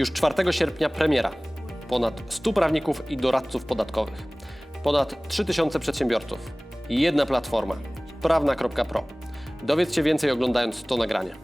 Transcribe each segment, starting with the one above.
Już 4 sierpnia premiera. Ponad 100 prawników i doradców podatkowych. Ponad 3000 przedsiębiorców. Jedna platforma. Prawna.pro. Dowiedz się więcej oglądając to nagranie.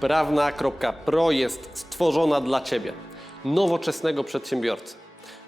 Prawna.pro jest stworzona dla Ciebie, nowoczesnego przedsiębiorcy.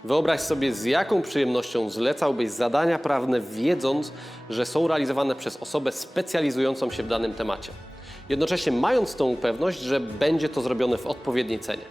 Wyobraź sobie, z jaką przyjemnością zlecałbyś zadania prawne, wiedząc, że są realizowane przez osobę specjalizującą się w danym temacie. Jednocześnie mając tą pewność, że będzie to zrobione w odpowiedniej cenie.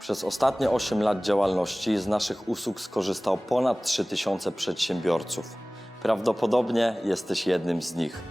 Przez ostatnie 8 lat działalności z naszych usług skorzystało ponad 3000 przedsiębiorców. Prawdopodobnie jesteś jednym z nich.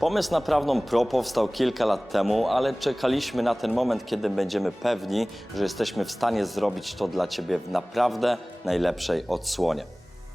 Pomysł na Prawną Pro powstał kilka lat temu, ale czekaliśmy na ten moment, kiedy będziemy pewni, że jesteśmy w stanie zrobić to dla Ciebie w naprawdę najlepszej odsłonie.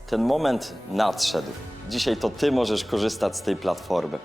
Ten moment nadszedł. Dzisiaj to Ty możesz korzystać z tej platformy.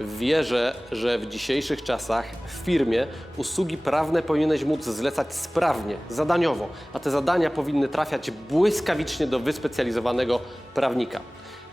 Wierzę, że w dzisiejszych czasach w firmie usługi prawne powinieneś móc zlecać sprawnie, zadaniowo, a te zadania powinny trafiać błyskawicznie do wyspecjalizowanego prawnika.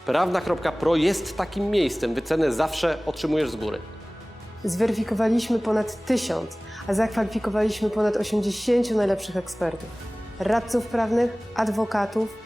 Prawna.pro jest takim miejscem, wycenę zawsze otrzymujesz z góry. Zweryfikowaliśmy ponad 1000, a zakwalifikowaliśmy ponad 80 najlepszych ekspertów. Radców prawnych, adwokatów,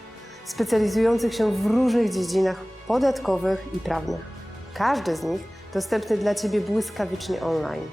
specjalizujących się w różnych dziedzinach podatkowych i prawnych. Każdy z nich dostępny dla Ciebie błyskawicznie online.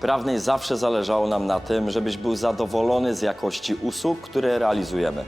Prawnej zawsze zależało nam na tym, żebyś był zadowolony z jakości usług, które realizujemy.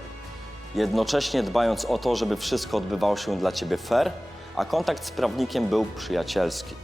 Jednocześnie dbając o to, żeby wszystko odbywało się dla Ciebie fair, a kontakt z prawnikiem był przyjacielski.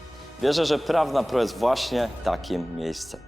Wierzę, że Prawna Pro jest właśnie takim miejscem.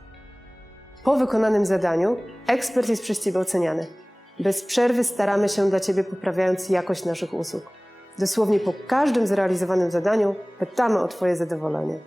Po wykonanym zadaniu ekspert jest przez Ciebie oceniany. Bez przerwy staramy się dla Ciebie poprawiając jakość naszych usług. Dosłownie po każdym zrealizowanym zadaniu pytamy o Twoje zadowolenie.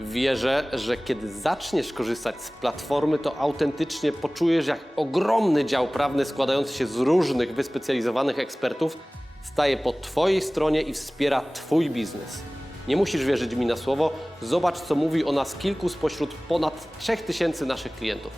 Wierzę, że kiedy zaczniesz korzystać z platformy, to autentycznie poczujesz, jak ogromny dział prawny składający się z różnych wyspecjalizowanych ekspertów staje po Twojej stronie i wspiera Twój biznes. Nie musisz wierzyć mi na słowo, zobacz, co mówi o nas kilku spośród ponad 3000 naszych klientów.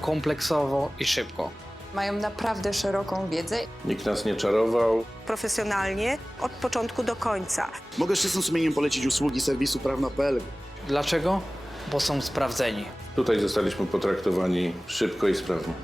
kompleksowo i szybko. Mają naprawdę szeroką wiedzę. Nikt nas nie czarował. profesjonalnie od początku do końca. Mogę z czystym sumieniem polecić usługi serwisu prawna.pl. Dlaczego? Bo są sprawdzeni. Tutaj zostaliśmy potraktowani szybko i sprawnie.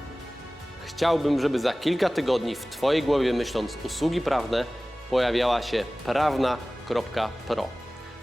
Chciałbym, żeby za kilka tygodni w Twojej głowie, myśląc usługi prawne, pojawiała się prawna.pro.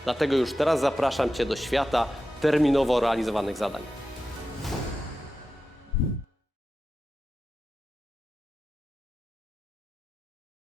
Dlatego już teraz zapraszam Cię do świata terminowo realizowanych zadań.